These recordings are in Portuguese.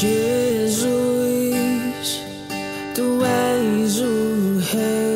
Jesus, tu és o Rei.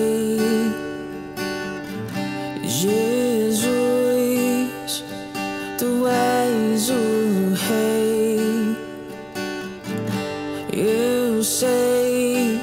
Eu sei,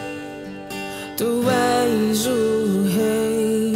tu és o rei.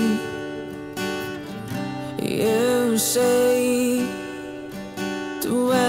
Eu sei, tu és.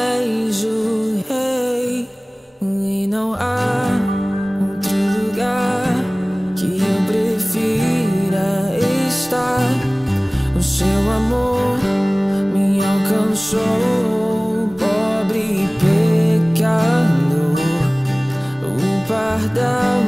pardão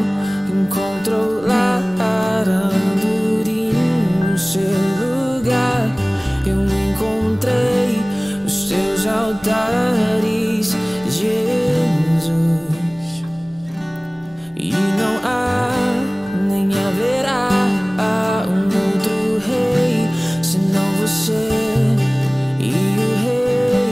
encontrou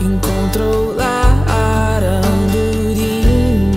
encontrou lá Arandurim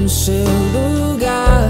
no seu lugar.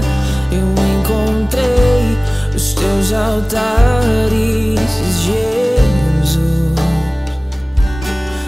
Eu encontrei os teus altares, Jesus.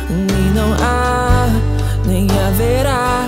E não há nem haverá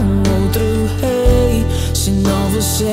um outro rei senão você.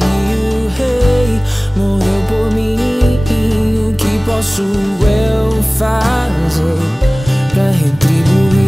e o rei morreu por mim. O que posso Rojo, para retribuir.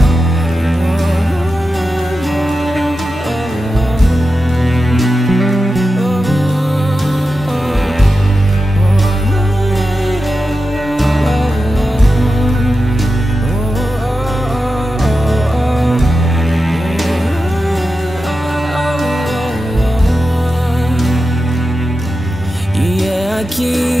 aqui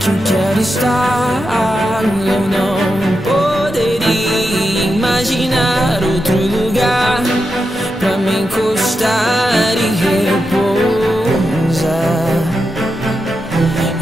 que eu quero estar. Eu não poderia imaginar outro lugar pra me encostar e repousar.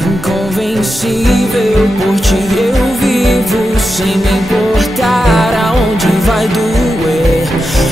Inconvencível por ti eu vivo sem me importar aonde vai doer.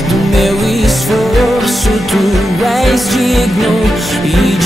Do meu esforço tu és digno. e.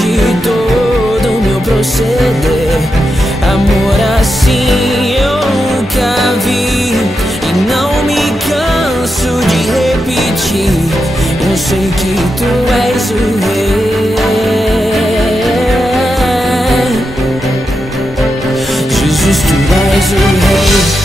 just to rise ahead.